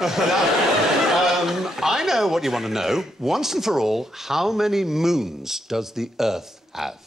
now, um, I know what you want to know. Once and for all, how many moons does the Earth have?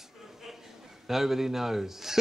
Nobody knows.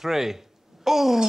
Three. Oh,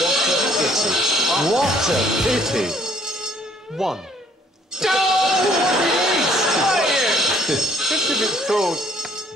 what a pity. What a pity. One. Just because it's called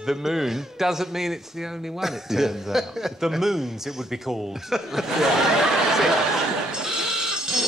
the moon doesn't mean it's the only one, it turns out. The moons, it would be called.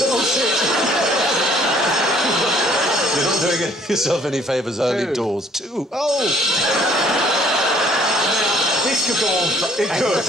oh, You're not doing yourself any favours early Two. doors. Two. Oh! this could go on for It could.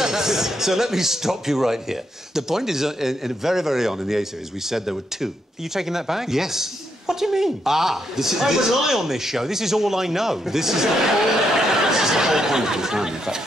so let me stop you right here. The point is, uh, in, in very, very on in the A series, we said there were two. Are you taking that back? Yes. What do you mean? Ah, this is. I this, rely on this show. This is all I know. this is the whole. This is the whole point of this round. In fact,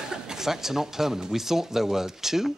facts are not permanent. We thought there were two,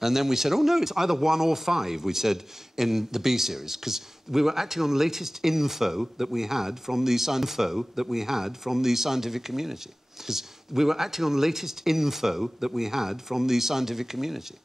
and then we said, oh no, it's either one or five. We said in the B series because we were acting on latest info that we had from the info that we had from the scientific community. Because we were acting on latest info that we had from the scientific community.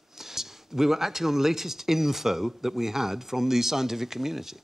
We were acting on latest info that we had from the scientific community.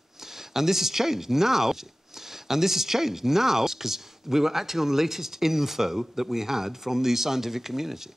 And this has changed. Now, and this has changed. Now, because we were acting on the latest info that we had from the scientific community.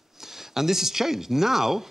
And this has changed. Now,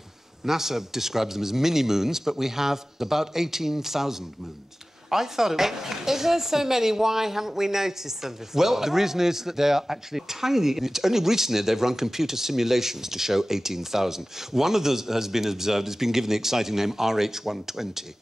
NASA describes them as mini moons, but we have about 18,000 moons. I thought it was... If there's so many, why haven't we noticed them before? Well, the reason is that they are actually tiny. It's only recently they've run computer simulations to show 18,000. One of those has been observed, It's been given the exciting name RH120,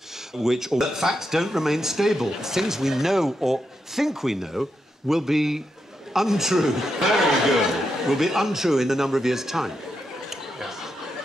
which or, facts don't remain stable. Things we know or think we know will be untrue. Very good. Will be untrue in a number of years' time.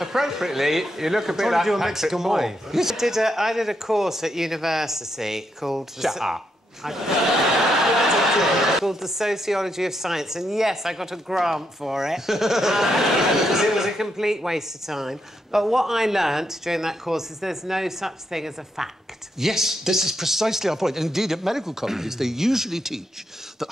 Appropriately, you look a bit like to do a Patrick Mexican Moore. wave. I did, a, I did a course at university called... the Shut so- up. called the Sociology of Science, and yes, I got a grant for it uh, because it was a complete waste of time. But what I learnt during that course is there's no such thing as a fact. Yes, this is precisely our point. Indeed, at medical colleges, they usually teach that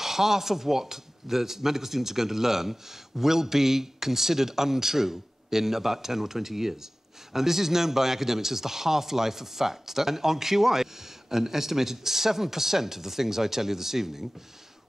half of what the medical students are going to learn will be considered untrue in about 10 or 20 years. And this is known by academics as the half-life of facts. And on QI, an estimated 7% of the things I tell you this evening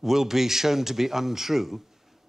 will be shown to be untrue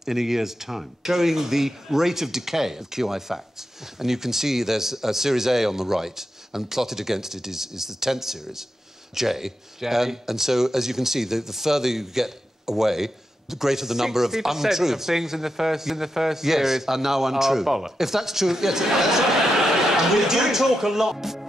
in a year's time, showing the rate of decay of QI facts. And you can see there's a series A on the right, and plotted against it is, is the 10th series, J. J. And, and so, as you can see, the, the further you get away, the greater the number of untruths. of things in the first in the first yes, series are now untrue. bollocks. if that's true, yes. That's, We do talk a lot...